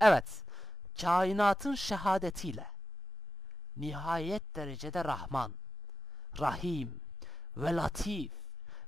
Evet, kainatın şehadetiyle. Nihayet derecede Rahman, Rahim ve Latif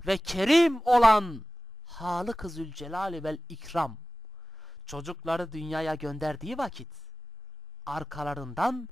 ve Kerim olan Halık-ı Zülcelali vel İkram çocukları dünyaya gönderdiği vakit arkalarından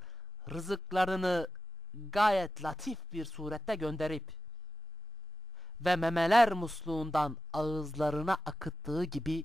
rızıklarını gayet latif bir surette gönderip ve memeler musluğundan ağızlarına akıttığı gibi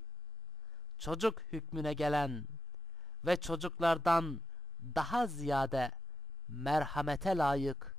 çocuk hükmüne gelen ve çocuklardan daha ziyade merhamete layık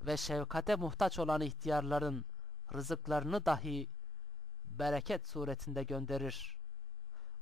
ve şefkate muhtaç olan ihtiyarların rızıklarını dahi bereket suretinde gönderir.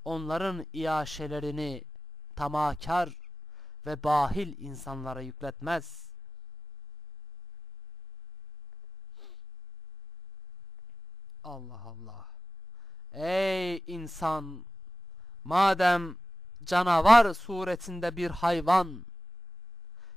Onların iaşelerini tamakar ve bahil insanlara yükletmez. Allah Allah. Ey insan! Madem canavar suretinde bir hayvan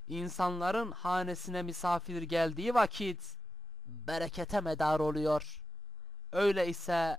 insanların hanesine misafir geldiği vakit berekete medar oluyor. Öyle ise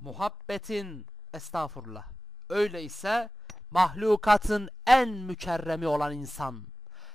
muhabbetin estağfurullah. Öyle ise mahlukatın en mükerremi olan insan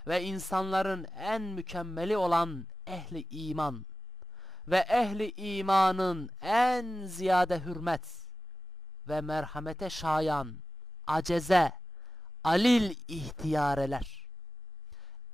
ve insanların en mükemmeli olan ehli iman ve ehli imanın en ziyade hürmet ve merhamete şayan aceze, alil ihtiyareler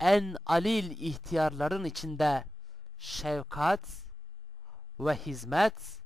en alil ihtiyarların içinde şefkat ve hizmet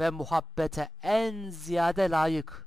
ve muhabbete en ziyade layık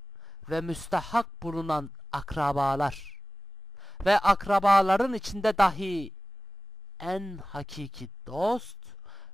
ve müstahak bulunan akrabalar ve akrabaların içinde dahi en hakiki dost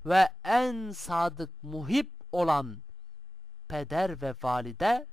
ve en sadık muhip olan peder ve valide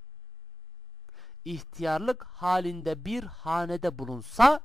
ihtiyarlık halinde bir hanede bulunsa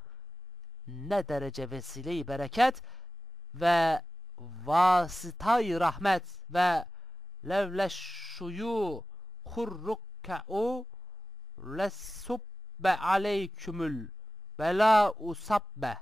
ne derece vesile-i bereket ve vasıtayı rahmet ve levleşşuyu hurrukka'u lessubbe aleykümül belâ'u sabbe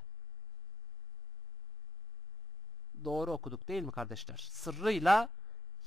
Doğru okuduk değil mi kardeşler? Sırrıyla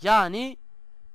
yani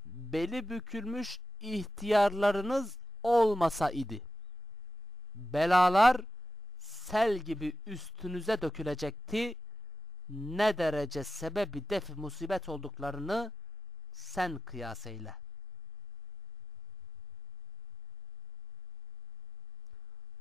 beli bükülmüş ihtiyarlarınız olmasa idi. Belalar sel gibi üstünüze dökülecekti. Ne derece sebebi def musibet olduklarını sen kıyas eyle.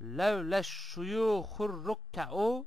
Levle şuyuhur rukke'u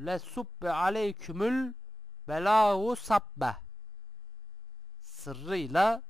le subbe aleykümül belahu sabbe sırrıyla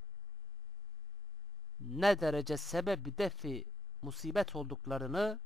ne derece sebebi defi musibet olduklarını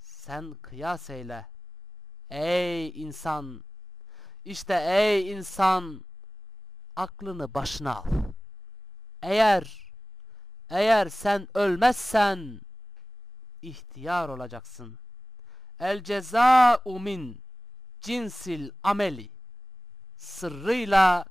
sen kıyas eyle. Ey insan! İşte ey insan! Aklını başına al. Eğer, eğer sen ölmezsen ihtiyar olacaksın. El cezâ'u min cinsil ameli sırrıyla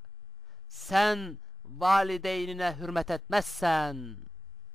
sen valideynine hürmet etmezsen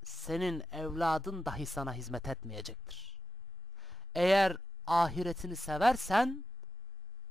senin evladın dahi sana hizmet etmeyecektir. Eğer ahiretini seversen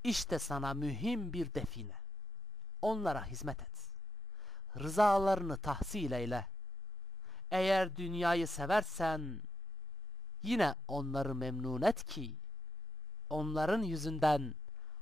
işte sana mühim bir define. Onlara hizmet et. Rızalarını tahsil eyle. Eğer dünyayı seversen yine onları memnun et ki onların yüzünden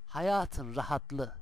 hayatın rahatlı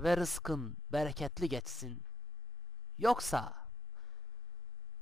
ve rızkın bereketli geçsin. Yoksa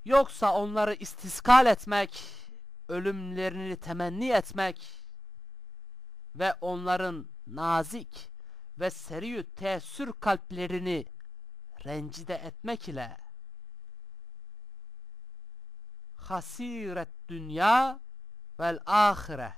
yoksa onları istiskal etmek ölümlerini temenni etmek ve onların nazik ve seriyü teessür kalplerini rencide etmek ile hasiret dünya vel ahire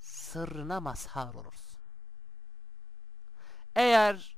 sırrına mazhar olursun. Eğer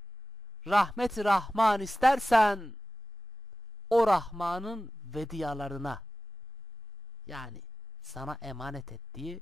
rahmeti Rahman istersen o Rahman'ın vediyalarına yani sana emanet ettiği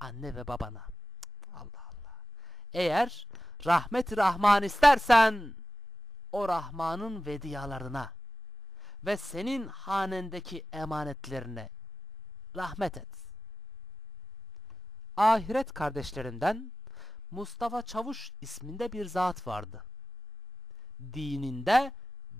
anne ve babana. Allah Allah. Eğer rahmet Rahman istersen o Rahman'ın vediyalarına ve senin hanendeki emanetlerine rahmet et. Ahiret kardeşlerinden Mustafa Çavuş isminde bir zat vardı. Dininde,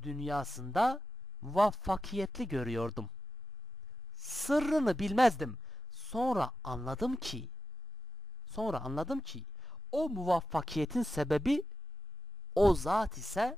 dünyasında muvaffakiyetli görüyordum sırrını bilmezdim. Sonra anladım ki sonra anladım ki o muvaffakiyetin sebebi o zat ise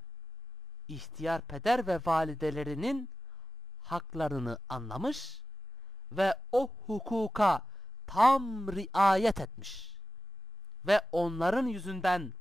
ihtiyar peder ve validelerinin haklarını anlamış ve o hukuka tam riayet etmiş ve onların yüzünden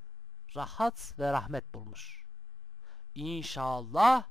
rahat ve rahmet bulmuş. İnşallah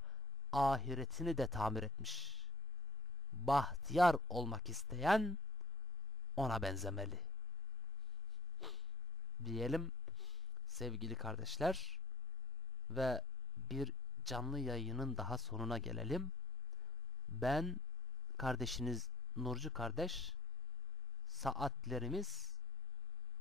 ahiretini de tamir etmiş. Bahtiyar olmak isteyen ona benzemeli. Diyelim sevgili kardeşler ve bir canlı yayının daha sonuna gelelim. Ben kardeşiniz Nurcu kardeş saatlerimiz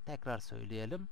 tekrar söyleyelim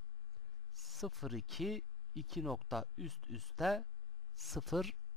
02 2 nokta üst üste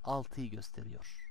06'yı gösteriyor.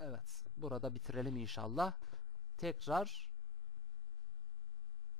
Evet burada bitirelim inşallah. Tekrar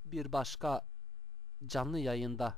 bir başka canlı yayında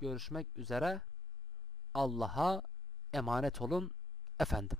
görüşmek üzere. Allah'a emanet olun efendim.